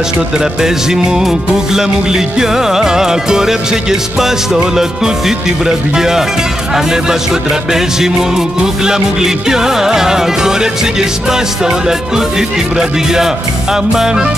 Ανέβα στο τραπέζι μου κούκλα μου γλυκιά. Χορέψε και σπάστα όλα τούτη τη βραδιά. Ανέβα στο τραπέζι μου κούκλα μου γλυκιά. Χορέψε και σπάστα όλα τούτη τη βραδιά. Αμάν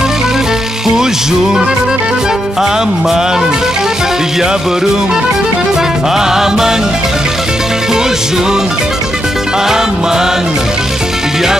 κουζούμ Αμάν για βρούμ Αμάν κουζούμ Αμάν για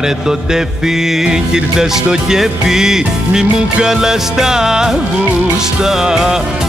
Πάρε το τέφι κι ήρθες στο κέφι. Μη μου χαλάς τα γούστα.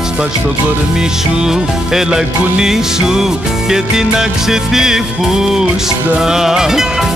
Σπάς το κορμί σου, έλα σου Και την τη φούστα.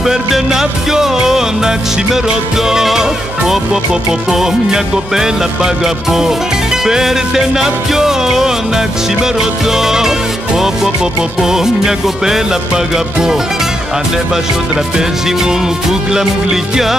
Φέρτε να πιω να ξημερωτώ. Πω πω πω πω πω μια κοπέλα π' αγαπώ. Φέρτε να πιω να ξημερωτώ. Πω πω πω πω πω μια κοπέλα π' αγαπώ Ανέβα στο τραπέζι μου, κούκλα μου γλυκιά.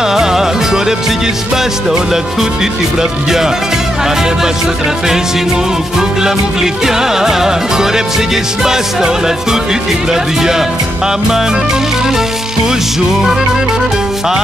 Χορέψε και σπάστα όλα τούτη τη βραδιά. Ανέβα στο τραπέζι μου, κούκλα μου γλυκιά. Χορέψε και σπάστα όλα τούτη τη βραδιά. Αμάν, κουζούμ,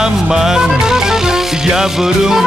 αμάν, για βρούμ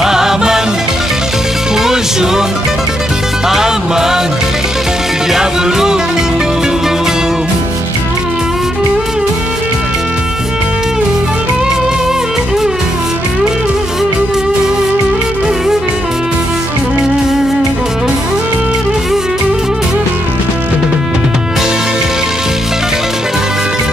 Αμάν, κουζούμ, αμάν, για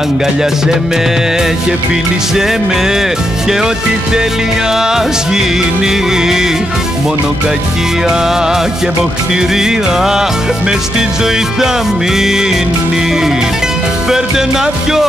Αγκαλιάσέ με και φίλησέ με και ό,τι θέλει ας γίνει. Μόνο κακία και μοχτηρία μες στη ζωή θα μείνει. Φέρτε να πιω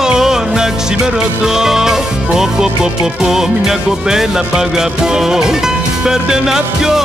να ξημερωτώ πω πω πω πω πω μια κοπέλα π' αγαπώ. Φέρτε να πιω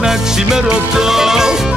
να ξημερωτώ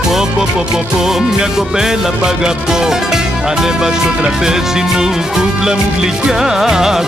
πω πω πω πω πω μια κοπέλα π' αγαπώ Ανέβα στο τραπέζι μου, κούκλα μου γλυκιά.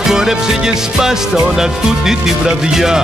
Χόρεψε και σπάστα όλα τούτη τη βραδιά.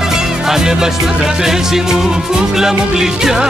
Ανέβα στο τραπέζι μου, κούκλα μου γλυκιά.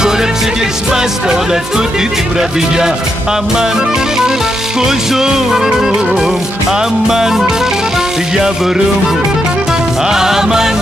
Χόρεψε και σπάστα όλα τούτη τη βραδιά. Αμάν, κουζούμ, αμάν, για βρούμ Αμάν,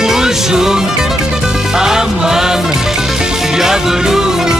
κουζούμ, αμάν, για βρούμ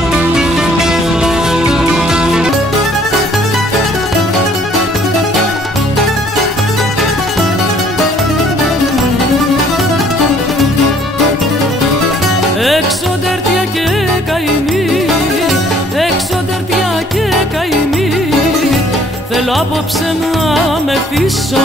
Θέλω απόψε να με θύσω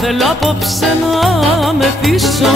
Θέλω απόψε να με θύσω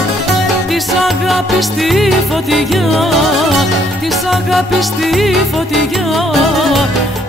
Της αγάπης τη φωτιά Της αγάπης τη φωτιά.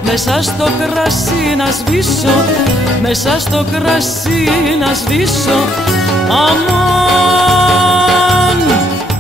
Μέσα στο κρασί να σβήσω Μέσα στο κρασί να σβήσω. Αμάν!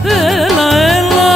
Έλα, έλα.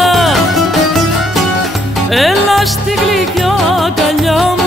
Έλα στη γλυκιά αγκαλιά μου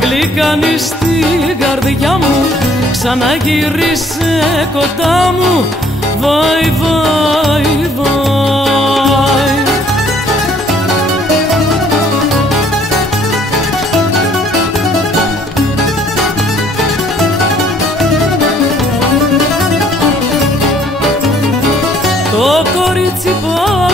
να γλυκάνεις την καρδιά μου. Ξαναγύρισε κοντά μου. Βάι βάι βάι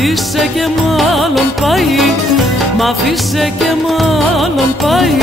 αφήσε και μάλλον πάει Μ' αφήσε και μάλλον πάει.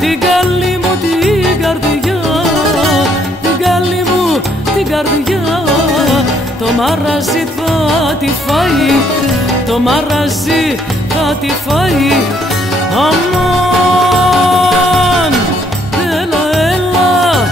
Την καλή μου την καρδιά Την καλή μου την καρδιά. Το μαραζί θα τη φάει Το μαραζί θα τη φάει. Αμάν! Έλα, έλα!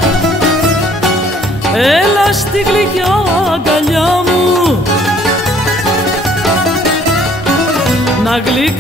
Έλα στη γλυκιά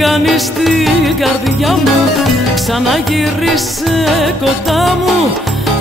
να γλυκάνεις την καρδιά μου. Ξαναγύρισε κοντά μου.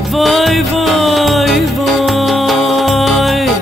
Βάι βάι βάι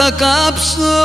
τα κάψω.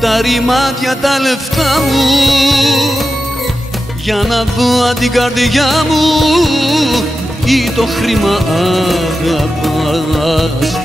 Τα ρημάδια τα λεφτά μου. Για να δω αν την καρδιά μου ή το χρήμα αγαπάς.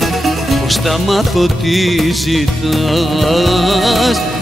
Πως τα μάθω τι ζητάς.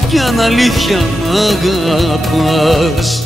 Κι αν αλήθεια μ' αγαπάς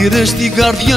Πήρε στην καρδιά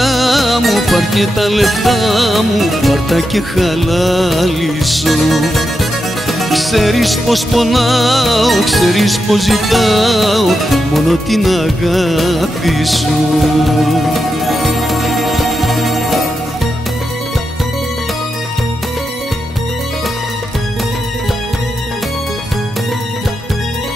μου, πάρ και τα λεφτά μου, πάρ και χαλάλισου Ξέρεις πως πονάω, ξέρεις πως ζητάω μόνο την αγάπη σου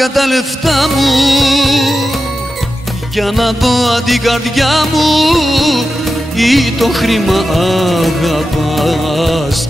ρημάδια τα λεφτά μου. Για να δω αν την καρδιά μου ή το χρήμα αγαπάς.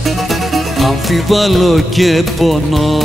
Αμφιβάλλω και πονώ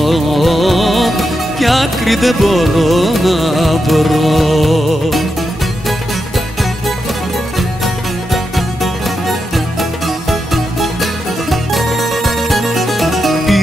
κι άκρη δεν μπορώ να βρω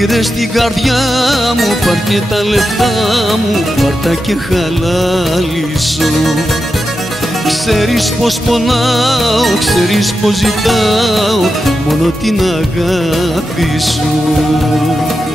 Πήρε στην καρδιά μου, πάρ και τα λεφτά μου, πάρ τα και χαλάλισου Ξέρεις πως πονάω, ξέρεις πως ζητάω, μόνο την αγάπη σου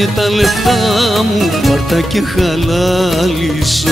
και τα λεφτά μου, πάρ τα και χαλάλισου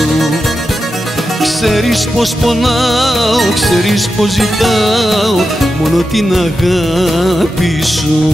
Ξέρεις πως πονάω, ξέρεις πως ζητάω, μόνο την αγάπη σου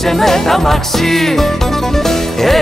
βόλτα απόψε με τα μαξί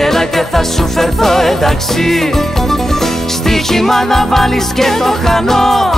Έλα και θα σου φερθώ εντάξει. Στοίχημα να βάλεις και το χανό.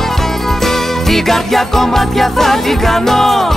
Την καρδιά κομμάτια θα την κάνω.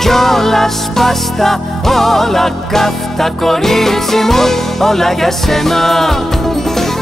Κι όλα σπάστα, όλα καύτα κορίτσι μου Όλα για σένα.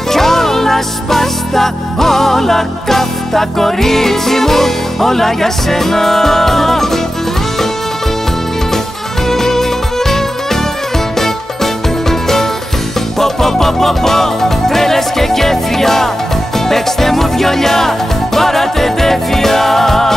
Κι όλα σπάστα, όλα καύτα κορίτσι μου Όλα για σένα πω πω τρέλες και κέφια Παίξτε μου βιολιά, πάρατε τέφια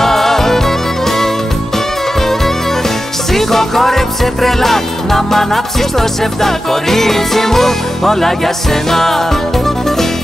χόρεψε τρελά να μ' ανάψεις το σεφτά κορίτσι μου όλα για σένα.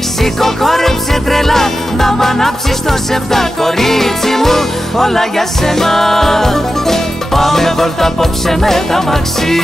Σήκω χόρεψε τρελά να μ' ανάψεις το σεφτά κορίτσι μου όλα για σένα. Πάμε βόλτα απόψε με τα μαξί.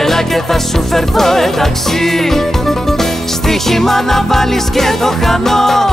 Έλα και θα σου φερθώ εντάξει. Στοίχημα να βάλεις και το χανό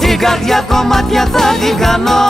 Την καρδιά κομμάτια θα την κάνω.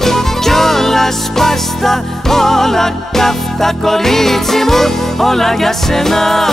Κι όλα σπάστα, όλα καυτά κορίτσι μου Όλα για σένα.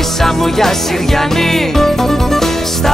Ίσα μου για Συριανή. Στα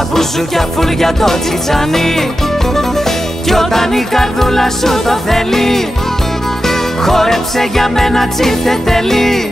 μπουζούκια φουλ για το τσιτσανί Κι όταν καρδούλα σου το θέλει Χόρεψε για μένα τσίρτε τελεί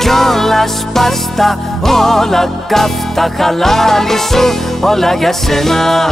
Κι όλα σπάστα, όλα καύτα χαλάλι σου Όλα για σένα.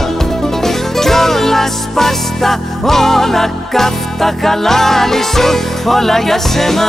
Κι όλα σπάστα, όλα καύτα χαλάλι σου Όλα για σένα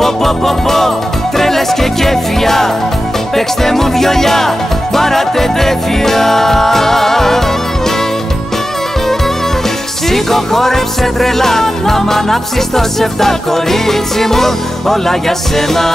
Πω πω πω πω. Πω, τρέλες και κέφια Παίξτε μου βιολιά, βάράτε τέφια Σήκω χόρεψε τρελά Να μ' ανάψεις το σεφτά κορίτσι μου Όλα για σένα.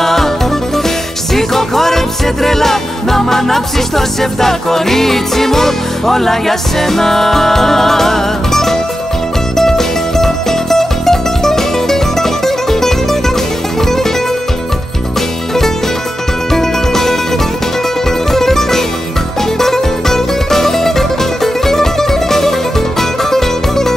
Σήκω χόρεψε τρελά Να μ' ανάψεις το σεφτά κορίτσι μου Όλα για σένα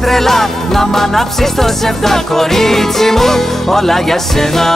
τρελά, να μ' ανάψεις το σεφτά κορίτσι μου Όλα για σένα.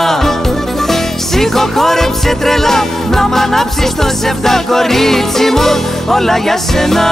Σήκω χόρεψε τρελά Να μ' ανάψεις το σεφτά κορίτσι μου Όλα για σένα.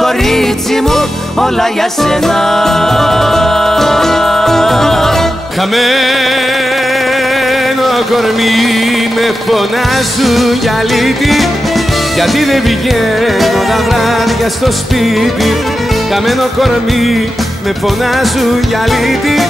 Κορίτσι μου Όλα για σένα. Χαμένο κορμί με φωνάζουν για λύτη γιατί δεν πηγαίνω τα βράδια στο σπίτι Χαμένο κορμί με φωνάζουν για λύτη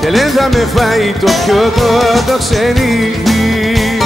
και λένε θα με φάει το πιωτό το ξενύχτη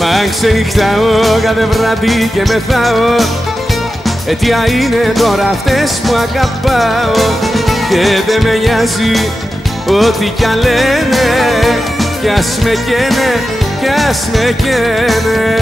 Μα ξενυχτάω κάθε βράδυ και μεθάω Αιτία είναι τώρα αυτές που αγαπάω. Και δεν με νοιάζει ό,τι κι αν λένε Κι ας με καίνε, κι ας με καίνε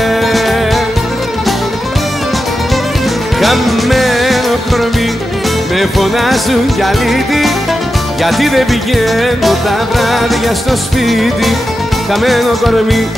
Χαμένο κορμί με φωνάζουν για λύτη. Γιατί δεν πηγαίνω τα βράδια στο σπίτι. Χαμένο κορμί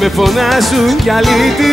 με φωνάζουν για λύτη.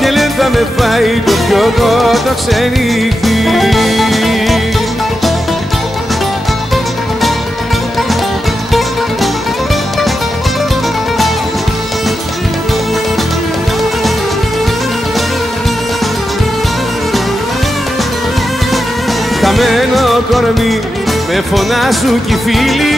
Και λένε θα με φάει το πιωτό το ξενύχτη κορμί. Με φωνάζουν κι οι φίλοι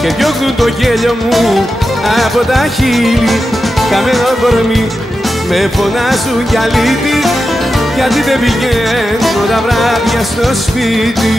και διώχνουν το γέλιο μου από τα χείλη. Χαμένο κορμί με φωνάζουν κι αλήτη γιατί δεν πηγαίνω τα βράδια στο σπίτι.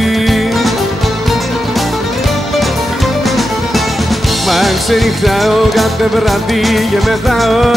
Μα ξενυχτάω κάθε βράδυ και μεθάω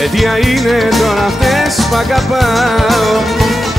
Αιτία είναι τώρα αυτές που αγαπάω.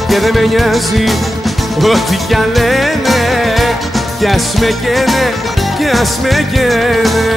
Και δεν με νοιάζει Ό,τι κι αν λένε κι ας με καίνε κι ας με καίνε.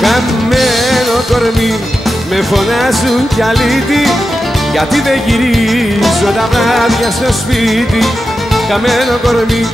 Χαμένο κορμί με φωνάζουν κι αλήτη γιατί δεν γυρίζω τα βράδια στο σπίτι. Χαμένο κορμί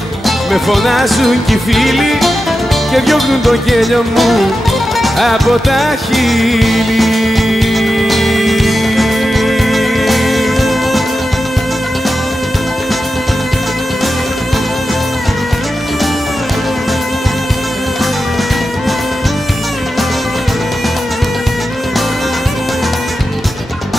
με φωνάζουν κι οι φίλοι και διώχνουν το γέλιο μου από τα χείλη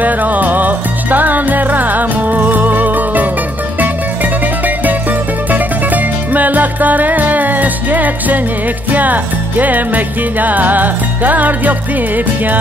να σε φέρω στα νερά μου. Με λακταρές και ξενύχτια και με χιλιά καρδιοχτύπια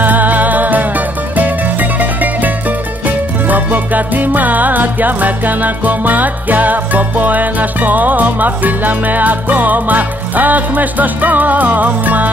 Ποπο κάτι μάτια με κάνα κομμάτια. Ποπο ένα στόμα φύλλα με ακόμα. Αχ μες στο στόμα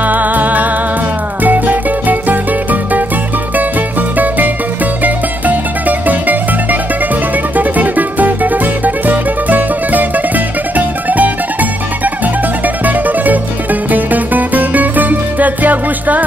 τέτοια γουστά,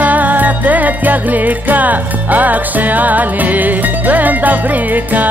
τέτοια γλυκά. Αχ σε άλλη δεν τα βρήκα.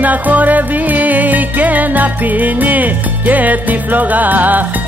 Να χορεύει και να πίνει και τη φλογά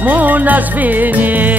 μου να σβήνει.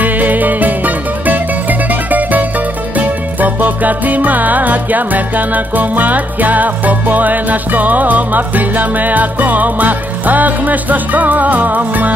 Ποπο κάτι μάτια με κάνα κομμάτια. Ποπο ένα στόμα φύλλα με ακόμα Αχ μες στο στόμα.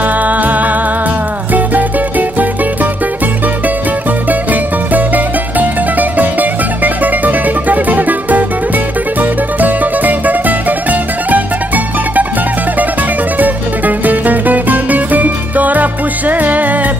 Τώρα που σε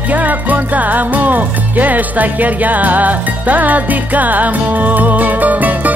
πια κοντά μου και στα χέρια τα δικά μου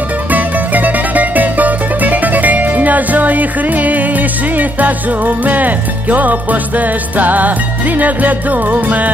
Μια ζωή χρήση θα ζούμε κι όπως θες θα την εγκλετούμε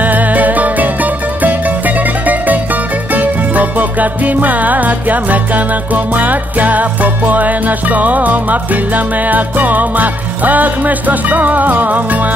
Ποπο κάτι μάτια με κάνα κομμάτια Ποπο ένα στόμα με ακόμα Αχ μες στο στόμα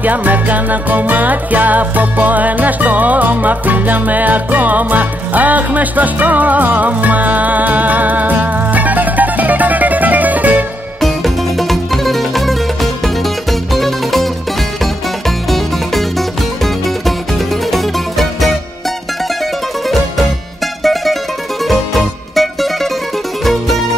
μάτια με κάνα κομμάτια. Ποπο ένα στόμα φίλια με ακόμα. Αχ μες στο στόμα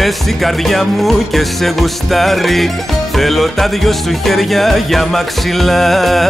πόνες η καρδιά μου και σε γουστάρει. Θέλω τα δυο σου χέρια για μαξιλάρι.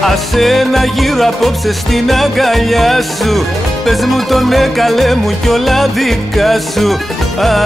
Άσε να γύρω απόψε στην αγκαλιά σου. Πες μου το ναι καλέ μου κι όλα δικά σου. Αμάν.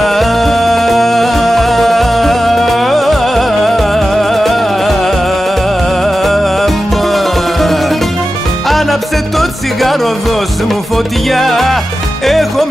Άναψε το τσιγάρο δώσ' μου φωτιά. Έχω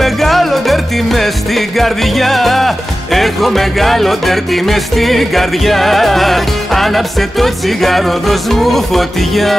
μεγάλο ντερτι μες στην καρδιά. Έχω μεγάλο ντερτι μες στην καρδιά. Άναψε το τσιγάρο δώσ' μου φωτιά.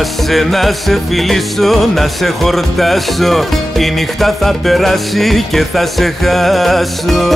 Άσε να σε φιλήσω, να σε χορτάσω. Η νύχτα θα περάσει και θα σε χάσω.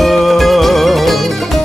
Ο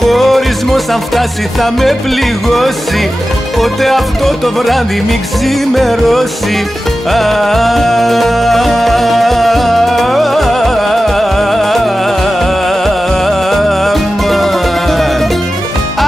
χωρισμός αν φτάσει θα με πληγώσει Ποτέ αυτό το βράδυ μην ξημερώσει Αμάν.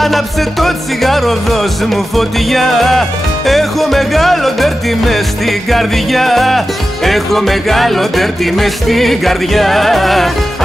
Άναψε το τσιγάρο δώσ' μου φωτιά Έχω μεγάλο ντερτι μες στην καρδιά Έχω μεγάλο ντερτι μες στην καρδιά.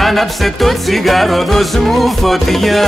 Άναψε το τσιγάρο δώσ' μου φωτιά.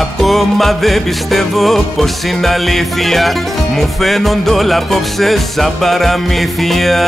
Ακόμα δεν πιστεύω πως είναι αλήθεια. Μου φαίνονται όλα απόψε σαν παραμύθια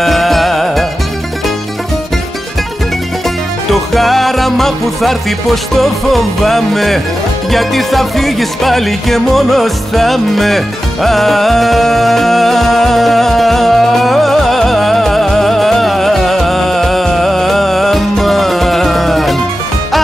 Το Το χάραμα που θα έρθει πως το φοβάμαι. Γιατί θα φύγεις πάλι και μόνος θα με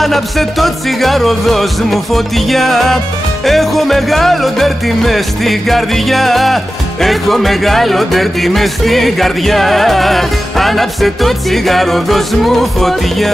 Άναψε το τσιγάρο δώσ' μου φωτιά. Έχω μεγάλο ντέρτι μες στην καρδιά. Έχω μεγάλο ντέρτι μες στην καρδιά Άναψε το τσιγάρο δώσ' μου φωτιά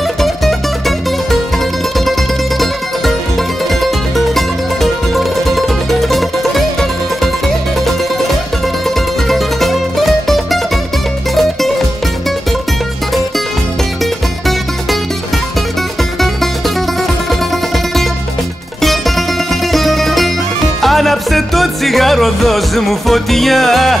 τσιγάρο δώσ' μου φωτιά.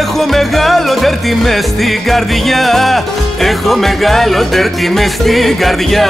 Έχω μεγάλο τερτι μες στην καρδιά. Έχω μεγάλο τερτι μες στην καρδιά.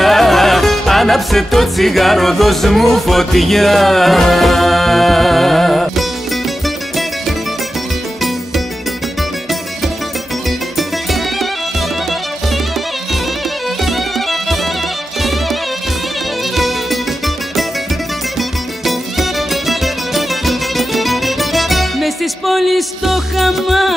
Άναψε το τσιγάρο δώσ' μου φωτιά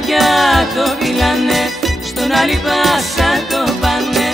Αραπαγιά το βιλάνε, στον άλλη πάσα το πάνε.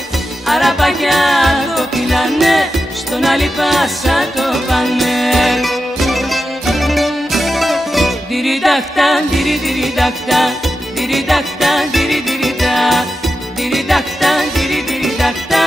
Αραπαγιά το βιλάνε, στον άλλη πάσα το πάνε. Διριδαχτά, διριδιδαχτά, διριδαχτά, διριδιδαχτά Διριδαχτά, διριδιδαχτά,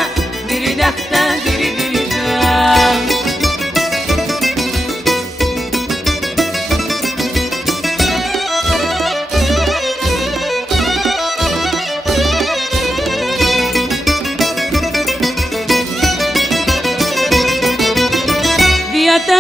διριδαχτά, διριδιδαχτά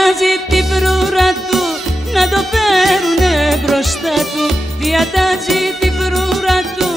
Διατάζει την φρούρα του να το παίρουνε μπροστά του. Διατάζει την φρούρα του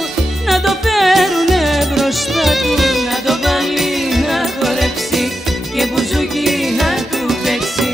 να το παίρουνε μπροστά του. Να το βάλει να χορέψει και μπουζούκι να του παίξει.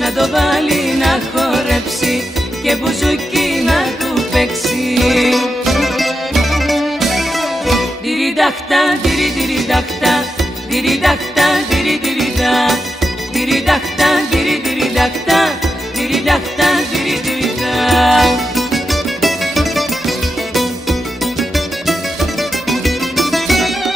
Να το βάλει να χορέψει και μπουζούκι να του παίξει. Διριδαχτά, διριδιδαχτά, diri dakta diri diri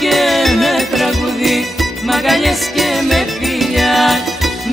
και με τραγουδί, μαγκαλιές και με φιλιά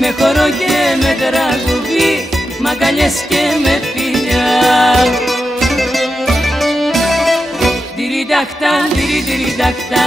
Με χορό και με τραγουδί, μαγκαλιές και με φιλιά. Διριδαχτά, διριδιδαχτά,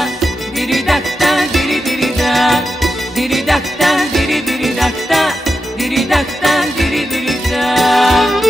διριδαχτά, διριδιδαχτά Διριδαχτά, διριδιδαχτά, διριδαχτά, διριδιδαχτά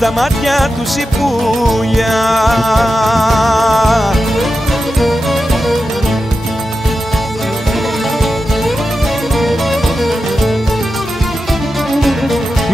στα μάτια τους η πουλιά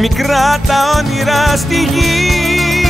Μικρά τα όνειρα στη γη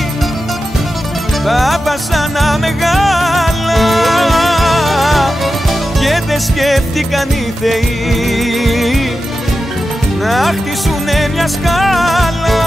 τα βασανά μεγάλα και δεν σκέφτηκαν οι θεοί να χτίσουνε μια σκάλα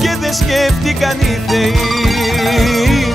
και δεν σκέφτηκαν οι θεοί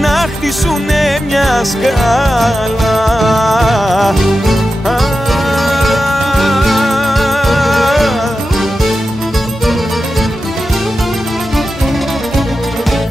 να χτίσουνε μια σκάλα.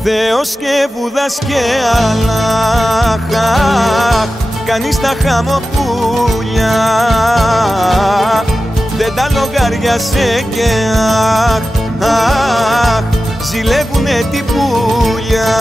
Θεός και Βουδάς και Αλλάχ Κανείς τα χαμοπούλια Δεν τα λογαριασε και αχ, αχ Ζηλεύουνε την πουλιά.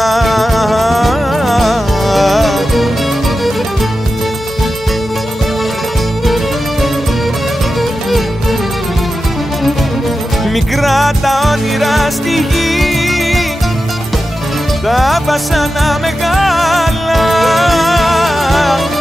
Μικρά τα όνειρα στη γη τα βασανά μεγάλα. και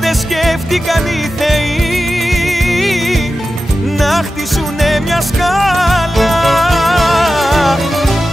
δεν σκέφτηκαν οι θεοί να χτίσουνε μια σκάλα.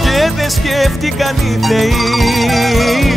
Και δεν σκέφτηκαν οι θεοί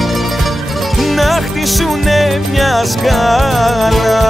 να χτίσουνε μια σκάλα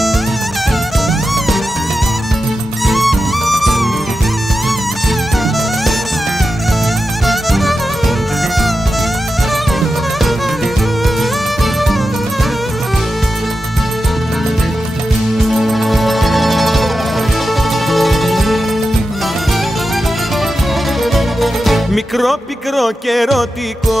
Μικρό πικρό και ερωτικό.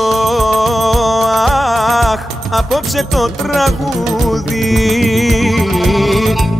Αχ, απόψε το τραγούδι.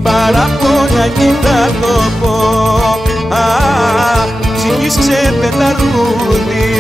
Παράπονα κοιτά το πω. Αχ, ψυχής ξεπεταρούδι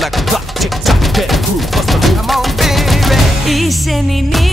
like a clock, tick tock, better groove, bust the move. Come on, baby. Είσαι νινί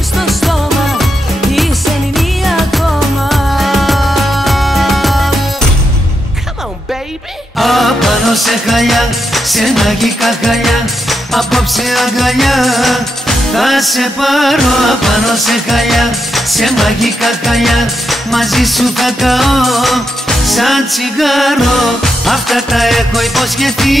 τσιγάρο. Αυτά τα έχω υποσχεθεί.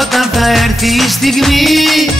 Όταν θα έρθει η στιγμή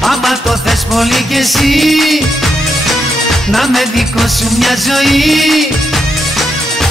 Άμα το θες πολύ κι εσύ Να με δικό σου μια ζωή.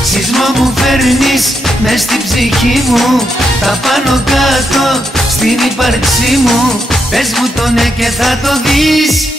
Σεισμό μου φέρνεις μες στην ψυχή μου Τα πάνω κάτω στην ύπαρξή μου. Πες μου το ναι και θα το δεις.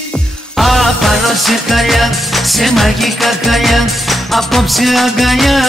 Απάνω σε χαλιά, σε μαγικά χαλιά Απόψε αγκαλιά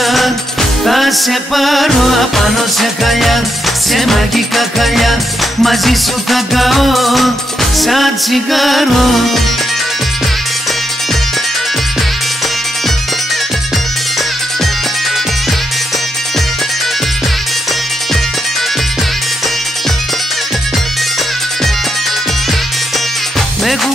θα σε πάρω απάνω σε χαλιά Σε μαγικά χαλιά. Μαζί σου θα καώ Σαν τσιγάρο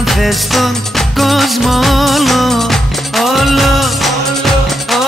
αν θες τον κόσμο όλο Όλο,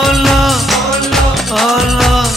όλο, όλο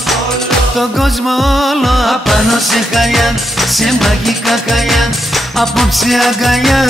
Τον κόσμο όλο. Απάνω σε χαλιά, σε μαγικά χαλιά Απόψε αγκαλιά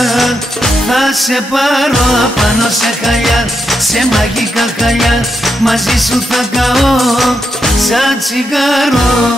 θα σε πάρω. Απάνω σε χαλιά Σε μαγικά χαλιά μαζί σου θα καώ Σαν τσιγάρο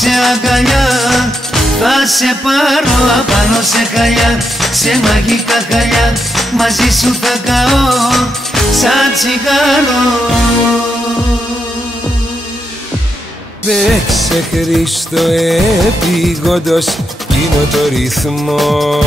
Απόψε αγκαλιά. Θα σε πάρω απάνω σε χαλιά Σε μαγικά χαλιά. Μαζί σου θα καώ Σαν τσιγάρο. Παίξε Χρήστο επίγοντος γίνω το ρυθμό.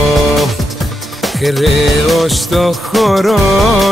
Χρέο στο χώρο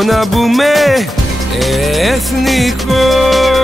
να μπούμε εθνικό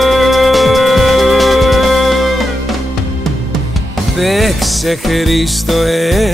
Παίξε Χρήστο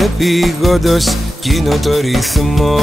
επίγοντος γίνω το ρυθμό.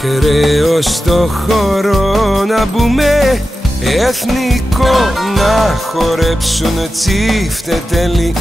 Χρέο στο χώρο να μπούμε Εθνικό να χορέψουν τσίφτε τέλει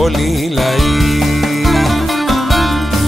όλοι οι λαοί.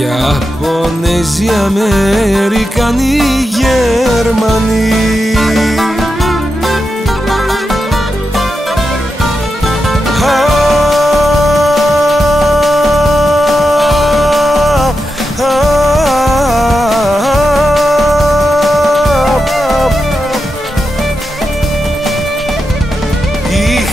Ιαπωνέζοι, Αμερικανοί, Γερμανοί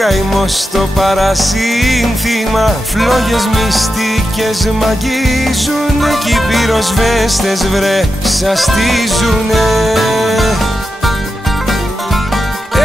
καημός το παρασύνθημα. Φλόγες μυστικές μαγίζουνε Κι οι πυροσβέστες βρε σαστίζουνε.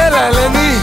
Έλα Ελένη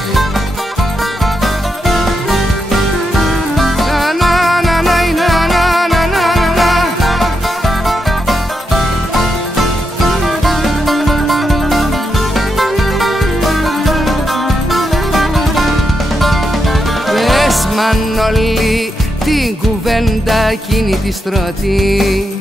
κουβέντα εκείνη τη στρωτή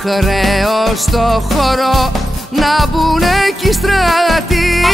Χρέο στο χώρο να μπουνε κι στρατοί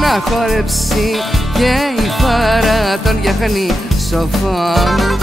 Να χορέψει και η φάρα των γιαχνή σοφών.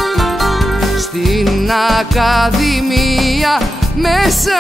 Στην Ακαδημία μέσα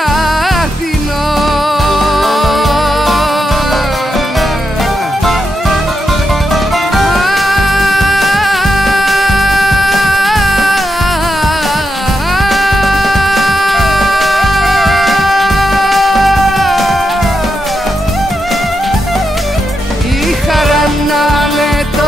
Αθηνών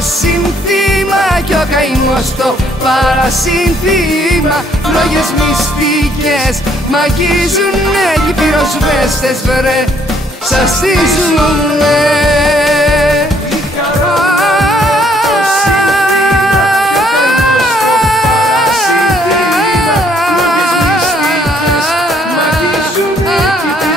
συνθήμα κι ο καημός το παρασυνθήμα. Φλόγες μυστικές μαγίζουνε κι οι πυροσβέστες βρε σαστίζουνε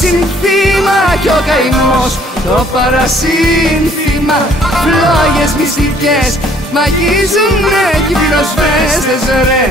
συνθήμα κι ο καημός το παρασύνθημα. Φλόγες μυστικές μ' αγγίζουνε κι οι πυροσβέστες ρε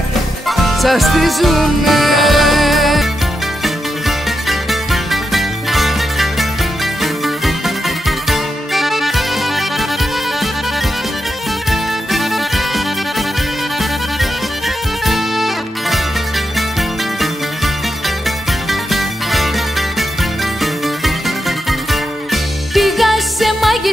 σας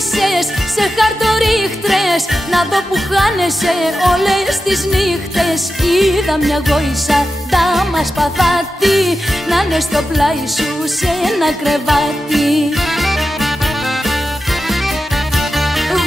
στίζουνε σε χαρτορίχτρες Να δω που χάνεσαι όλες τις νύχτες. Είδα μια γόησα τα μας παθάτη Να είναι στο πλάι σου σε ένα κρεβάτι.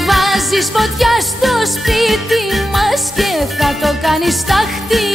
Βάζεις φωτιά στο σπίτι μας και θα το κάνεις τάχτη.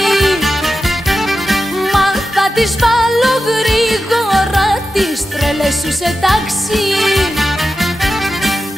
Μα θα τις βάλω γρήγορα τις τρέλες σου σε τάξη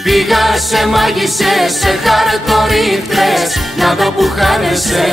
Πήγα σε μάγισσες, σε χαρτορίχτρες Να δω που χάνεσαι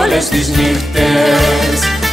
όλες τις νύχτες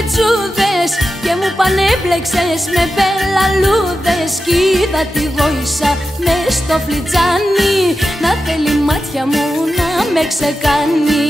καφετσούδες και μου πανέπλεξες με πελαλούδες κι είδα τη γόησα με στο φλιτζάνι. Να θέλει μάτια μου να με ξεκάνει.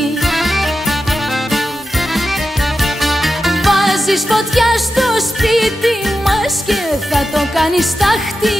Βάζεις φωτιά στο σπίτι μας και θα το κάνεις τάχτη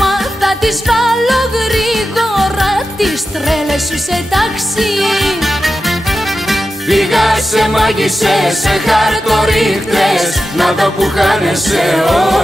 Μα θα τις βάλω γρήγορα τις τρέλες σου σε τάξη Πήγα σε μάγισσες, σε χαρτορίχτες. Να δω που χάνεσαι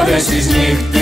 όλες τις νύχτες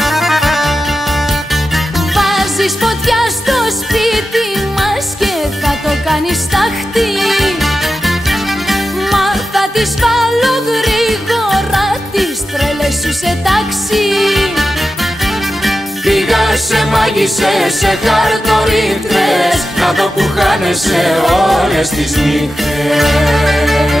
σε μάγισσες, σε χαρτορίχτρες Να δω που χάνεσαι όλες τις νύχτες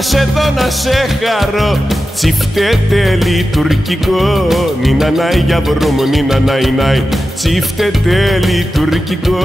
να σε δω να σε χαρώ Τσιφτέτε λειτουργικό, νίνα νάι για βρώμο, νίνα νάι νάι Τσιφτέτε λειτουργικό,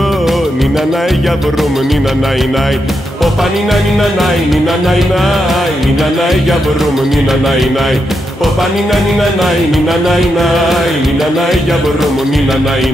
νίνα νάι για βρώμο, νίνα νάι νάι Όπα νίνα νίνα νάι, νίνα νάι νάι, νίνα νάι για βρώμο, νίνα νάι νάι Όπα νίνα νίνα νάι, νίνα νάι νάι, νίνα νάι για βρώμο, νίνα νάι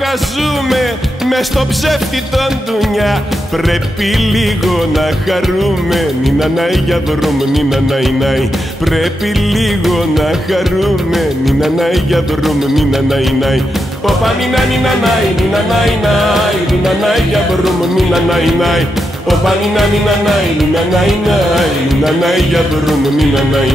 μονάχα ζούμε με στο ψεύτη τον ντουνιά Πρέπει λίγο να χαρούμε Νίνα νάι για δρόμο, νίνα νάι νάι Πρέπει λίγο να χαρούμε Νίνα νάι για δρόμο, νίνα νάι νάι Όπα νίνα νίνα νάι, νίνα νάι νάι Νίνα νάι για δρόμο, νίνα νάι νάι Οπα νίνα νίνα νάι, νίνα νάι νάι, νίνα νάι για βρούμε, νίνα νάι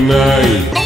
νάι.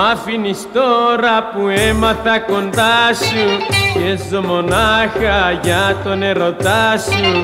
Μ' αφήνεις τώρα που έμαθα κοντά σου και ζω μονάχα για τον ερωτά σου.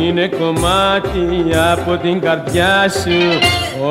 Είναι κομμάτι από την καρδιά σου.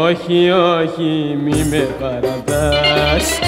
Όχι, όχι, μη με παραδάς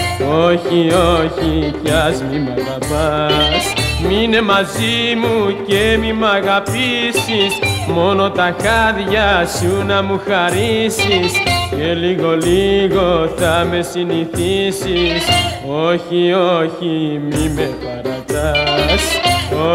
όχι, όχι, κι ας μη μ' αγαπάς. Μείνε μαζί μου και μη μ' αγαπήσεις. Μόνο τα χάδια σου να μου χαρίσεις Και λίγο λίγο θα με συνηθίσεις. Όχι, όχι, μη με παρατάς.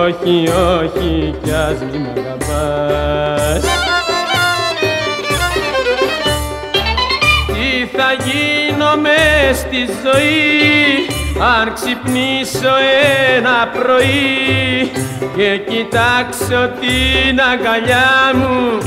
Όχι, όχι, κι ας μη μ' αγαπάς. Τι θα γίνω μες στη ζωή; Αν ξυπνήσω ένα πρωί και κοιτάξω την αγκαλιά μου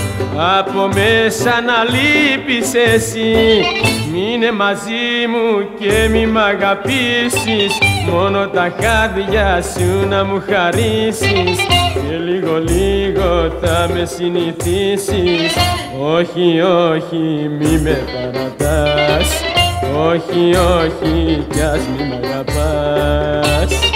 από μέσα να λείπεις εσύ. Μείνε μαζί μου και μη μ' αγαπήσεις μόνο τα χάδια σου να μου χαρίσεις. Και λίγο λίγο θα με συνηθίσεις όχι όχι μη με παρατάς όχι, όχι, κι ας μη μ' αγαπάς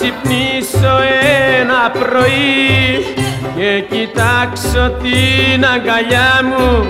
ξυπνήσω ένα πρωί και κοιτάξω την αγκαλιά μου.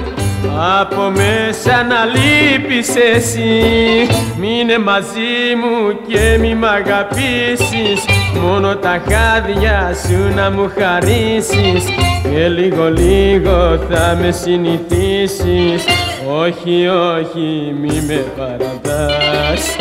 Από μέσα να λείπεις εσύ. Μείνε μαζί μου και μη μ' αγαπήσεις. Μόνο τα χάδια σου να μου χαρίσεις. Και λίγο λίγο θα με συνηθίσεις Όχι, όχι, μη με παραδάς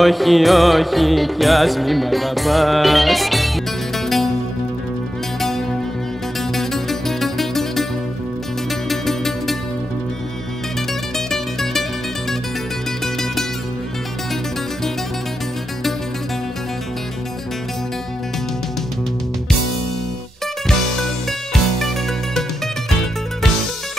Όχι, όχι, κι ας μη μ' αγαπάς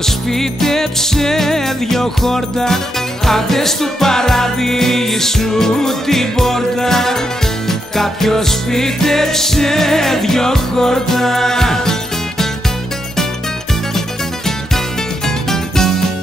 Κάποιος φύτεψε δυο χόρτα Άντες του παραδείσου την πόρτα. Κάποιος φύτεψε δυο χόρτα.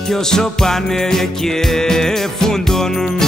Κι όσο πάνε και φουντώνουν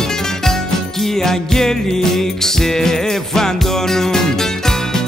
Κι οι αγγέλοι ξεφαντώνουν.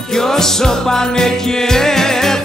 Κι όσο πάνε και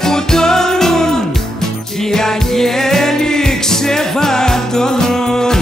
φουντώνουν κι οι αγγέλοι ξεφαντώνουν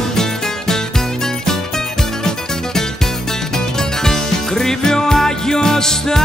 Κρύβει ο Άγιος τα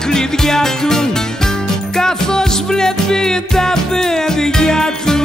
κλειδιά του καθώς βλέπει τα παιδιά του.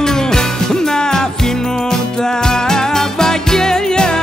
Να αφήνουν τα βαγγέλια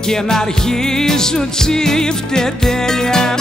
και να αρχίζουν τσιφτετέλια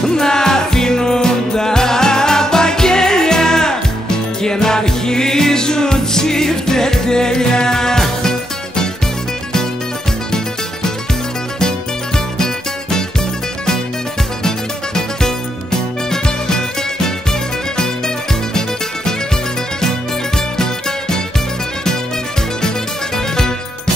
να αφήνουν τα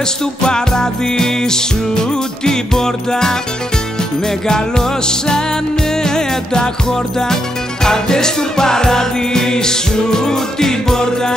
Άφησες του παραδείσου την πόρτα. Μεγαλώσανε τα χόρτα. Άντες του παραδείσου την πόρτα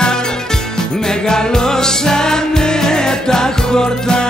Μεγαλώσανε τα χόρτα.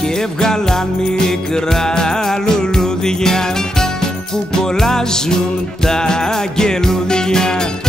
Και έβγαλαν μικρά λουλούδια Που κολλάζουν τα γελούδια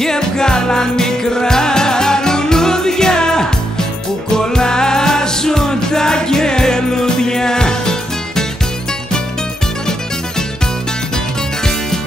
και βγάλα μικρά λουλούδια που κολλάζουν τα γελούδια.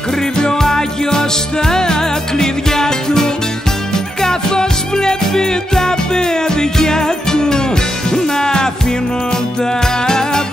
Κρύβει ο Άγιος τα κλειδιά του καθώς βλέπει τα παιδιά του να αφήνουν τα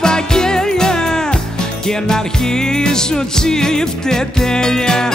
βαγγέλια και να αρχίσουν τσιφτετέλια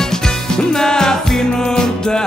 να αφήνουν τα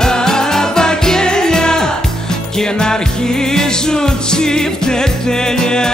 βαγγέλια και να αρχίσουν τσιφτετέλια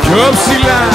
Πιο ψηλά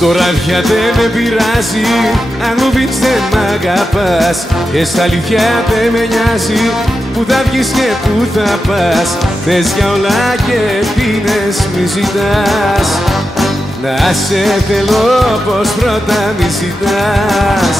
Τώρα πια δεν με πειράζει αν μου πεις δεν μ' αγαπάς. Και στα αλήθεια δεν με νοιάζει που θα βγεις και που θα πας. Θες για όλα και πίνες μη ζητάς. Να σε θέλω πως πρώτα μη ζητάς.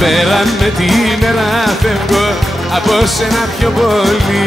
Μέρα με τη μέρα φεύγω από σένα πιο πολύ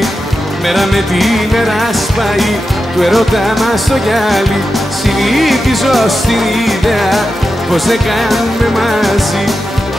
Μέρα με τη μέρα σπάει του ερώτα μας το γυάλι. Συνήθιζω στην ιδέα πως δεν κάνουμε μαζί.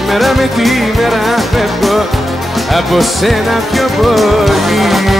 Μέρα με τη μέρα φεύγω από σένα πιο πολύ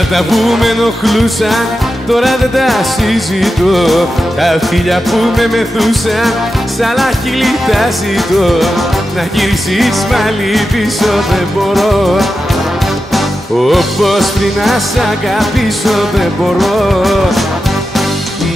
Πράγματα που με ενοχλούσαν τώρα δεν τα συζητώ. Τα φίλια που με μεθούσαν σ' άλλα χείλη τα ζητώ. Να γυρίσεις πάλι πίσω δεν μπορώ. Όπως πριν να σ' αγαπήσω δεν μπορώ.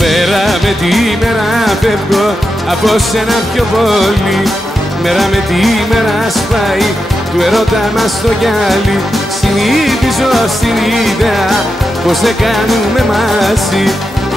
Μέρα με τη μέρα φεύγω από σένα πιο πολύ. Μέρα με τη μέρα σπάει του ερώτα μας το γυάλι Συνήθιζω στην ιδέα πως δεν κάνουμε μαζί.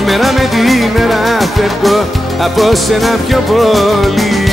Μέρα με τη μέρα φεύγω από σένα πιο πολύ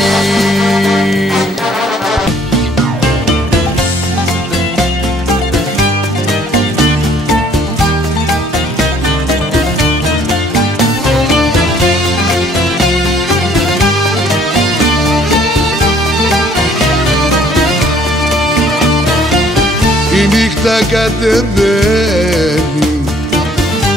Η νύχτα κατεβαίνει.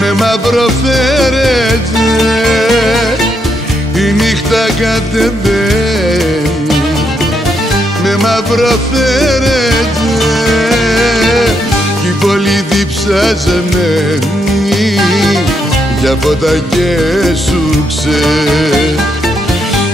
Με μαύρο φέρετζε Η νύχτα κατεβαίνει. Με μαύρο φέρετζε Κι η πόλη διψαζεμένη για φώτα και σουξέ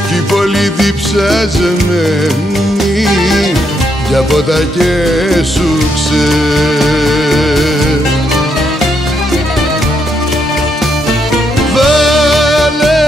Κι η πόλη διψαζεμένη για φώτα και σουξέ Βάλε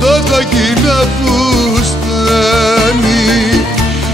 το κοκκινό φουστάνι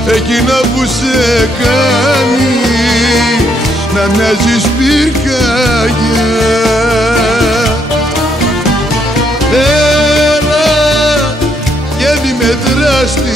εκείνο που σε κάνει να μοιάζεις πυρκαγιά. Έλα και μη μετράς την ώρα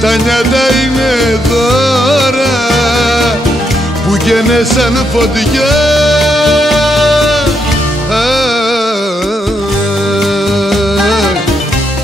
τα νιάτα είναι δώρα που καίνε σαν φωτιά.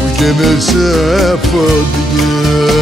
Που καίνε σαν φωτιά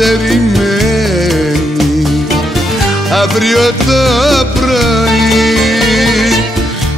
περιμένει. Αύριο το πρωί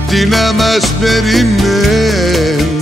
τι να μας περιμένει.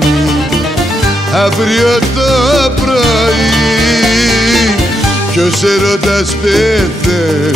Αύριο το πρωί ποιος έρωτας πεθαίνει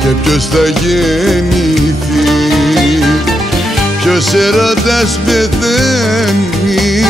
και ποιος θα γεννηθεί. Ποιος ερωτάς πεθαίνει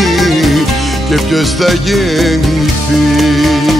και ποιος θα γεννηθεί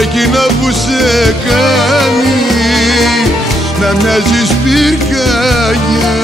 εκείνο που σε κάνει να μοιάζεις πυρκαγιά.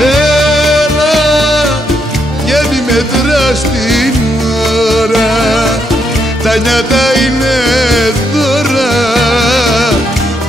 Έλα και μη μετράς την ώρα τα νιάτα είναι δώρα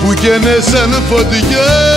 που καίνε σαν φωτιά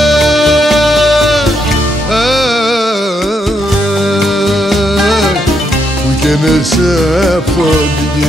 που καίνε σαν φωτιά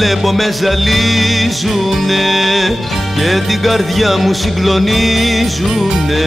βλέπω με ζαλίζουνε και την καρδιά μου συγκλονίζουνε.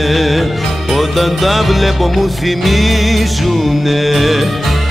Όταν τα βλέπω μου θυμίζουνε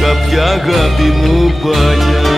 κάποια αγάπη μου παλιά.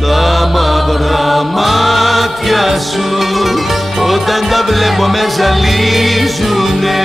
Τα μαύρα μάτια σου όταν τα βλέπω με ζαλίζουνε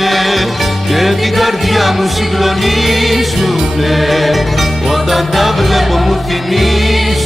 και την καρδιά μου συγκλονίζουνε. Όταν τα βλέπω μου θυμίζουνε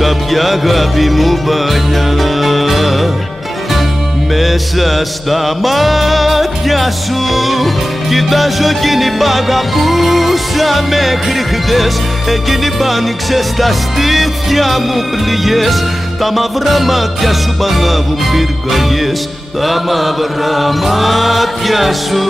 κάποια αγάπη μου παλιά μέσα στα μάτια σου Κοιτάζω εκείνη που αγαπούσα μέχρι χτες. Εκείνη που άνοιξε στα στήθια μου πληγές. Τα μαύρα μάτια σου πανάβουν πυρκαγιές. Τα μαύρα μάτια σου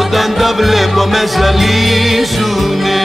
Όταν τα βλέπω με ζαλίζουνε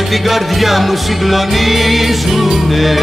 Και την καρδιά μου συγκλονίζουνε.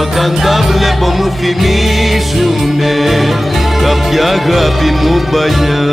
Όταν τα βλέπω μου θυμίζουνε. Κάποια αγάπη μου παλιά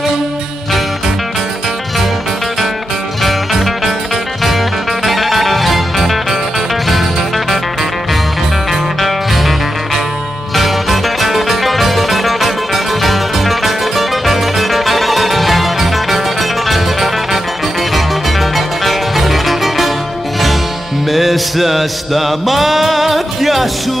στα μάτια σου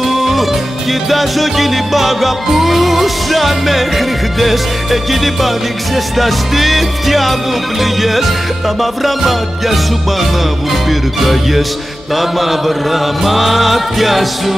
Κοιτάζω εκείνη που αγαπούσα μέχρι χτες. Εκείνη που άνοιξε στα στήθια μου πληγές. Τα μαύρα μάτια σου πανάβουν πυρκαγιές. Τα μαύρα μάτια σου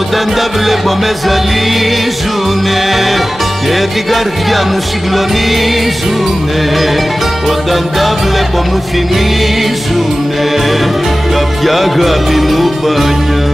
Όταν τα βλέπω με ζαλίζουνε. Και την καρδιά μου συγκλονίζουνε. Όταν τα βλέπω μου θυμίζουνε Κάποια αγάπη μου παλιά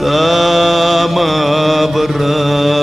τα μαύρα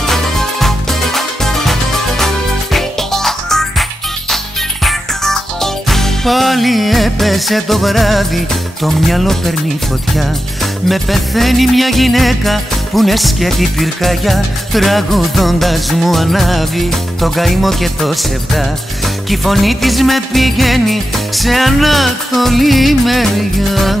γυναίκα που είναι σκέτη πυρκαγιά Τραγουδώντας μου ανάβει το καημό και το σεβδά. Κι η φωνή της με πηγαίνει σε ανατολή μεριά.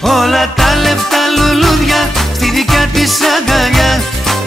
Όλα τα λεφτά λουλούδια στη δικιά της αγκαλιά.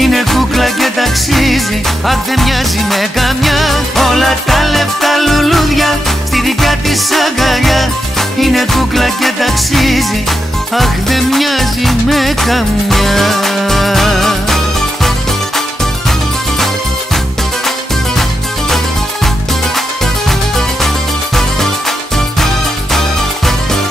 Είναι κούκλα και ταξίζει, αχ δεν μοιάζει με καμιά. Όλα τα λεφτά λουλούδια στη δικιά της αγκαλιά Είναι κούκλα και ταξίζει, αχ δεν μοιάζει με καμιά.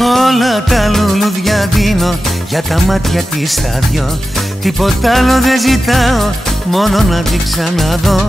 Όλα τα λουλούδια δίνω για τα μάτια της τα δυο Τίποτα άλλο δεν ζητάω, μόνο να την ξαναδώ.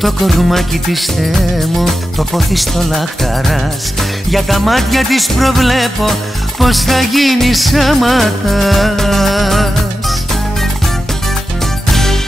Το κορμάκι της Θεέ μου, το πόθι στο λαχταράς. Για τα μάτια της προβλέπω πως θα γίνει σαματάς.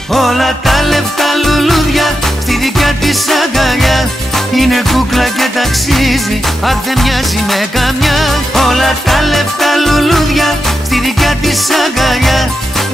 Όλα τα λεφτά λουλούδια στη δικιά της αγκαλιά. Είναι κούκλα και ταξίζει, αχ δεν μοιάζει με καμιά. Όλα τα λεφτά λουλούδια στη δικιά της αγκαλιά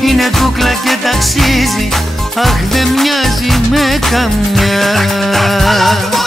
Είναι κούκλα και ταξίζει, αχ δεν μοιάζει με καμιά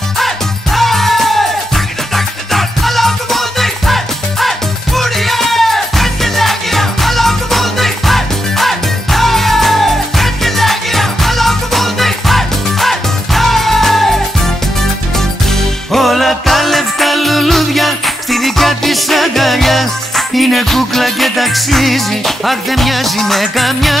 Είναι κούκλα και ταξίζει, αχ δεν μοιάζει με καμιά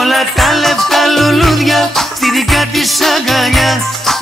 Όλα τα λεφτά λουλούδια στη δικιά της αγκαλιά.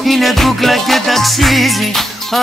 Είναι κούκλα και ταξίζει,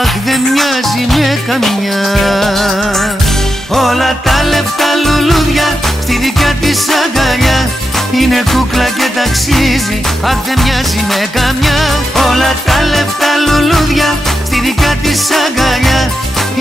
αχ δεν μοιάζει με καμιά Όλα τα λεφτά λουλούδια στη δικιά της αγκαλιά. Είναι κούκλα και ταξίζει, αχ δεν μοιάζει με καμιά. Όλα τα λεφτά λουλούδια στη δικιά της αγκαλιά.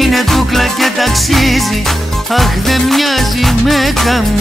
Είναι κούκλα και ταξίζει, αχ δεν μοιάζει με καμιά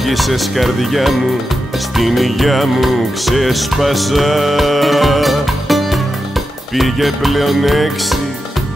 πέντε Άργησες καρδιά μου, στην υγειά μου ξέσπασα. Πήγε πλέον έξι,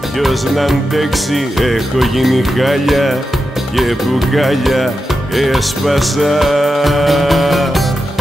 ποιος να αντέξει Έχω γίνει χάλια και μπουκάλια έσπασα.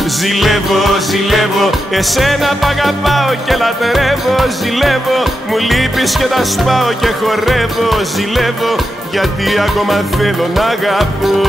Ζηλεύω, ζηλεύω, εσένα π' αγαπάω και λατρεύω. Ζηλεύω, μου λείπεις και τα σπάω και χορεύω. Ζηλεύω, γιατί ακόμα θέλω να αγαπώ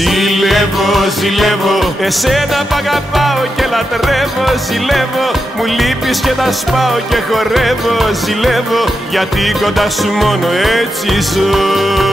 Ζηλεύω, ζηλεύω, εσένα π' αγαπάω και λατρεύω Ζηλεύω, μου λείπεις και τα σπάω και χορεύω Ζηλεύω, γιατί κοντά σου μόνο έτσι ζω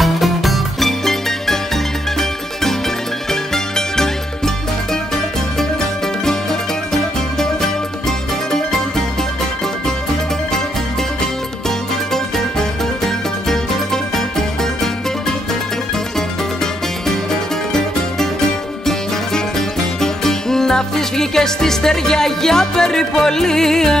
βγήκε στη στεριά για περιπολία.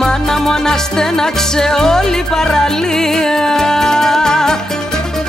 Μάνα μου αναστέναξε όλη η παραλία.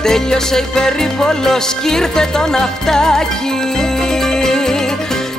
Τέλειωσε η περίπολος κι ήρθε το ναυτάκι.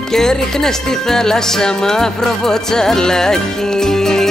Και ρίχνε στη θάλασσα μαύρο βοτσαλάκι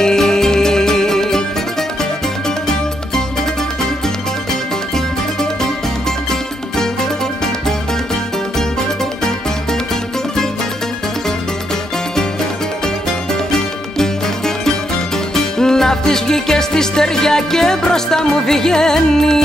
Ναύτης βγήκε στη στεριά και μπροστά μου βγαίνει.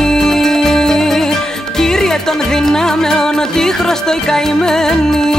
Κύριε των δυνάμεων, τι χρωστό η καημένη.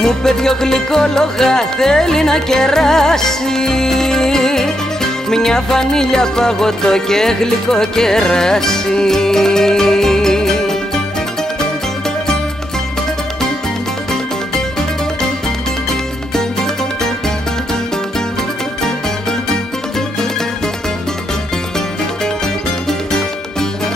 Μου είπε δυο γλυκόλογα θέλει να κεράσει. Μια βανίλια παγωτό και γλυκό κεράσι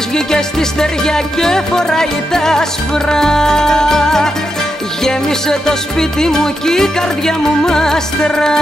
Ναύτης βγήκε στη στεριά και φοράει τα άσπρα. Γέμισε το σπίτι μου κι η καρδιά μου μάστρα.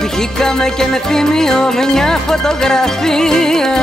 Βγήκαμε και με θυμίο μια φωτογραφία.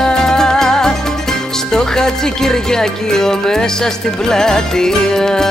Στο Χατζη Κυριάκιο μέσα στην πλατεία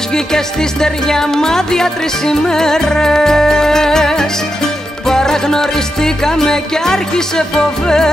Ναύτης βγήκε στη στεριά μάδια τρεις ημέρες. Παραγνωριστήκαμε και άρχισε φοβέρες.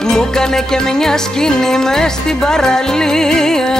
Μου κάνε και μια σκηνή μες στην παραλία.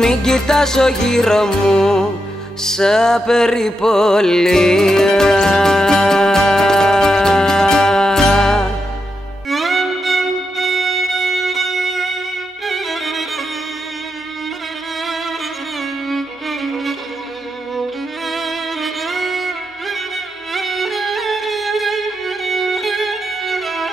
Μην κοιτάζω γύρω μου σαν περιπολία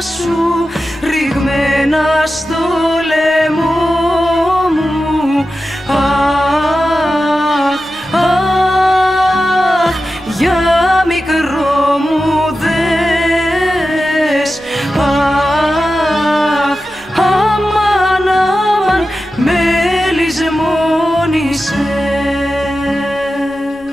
σου ρηγμένα στο λαιμό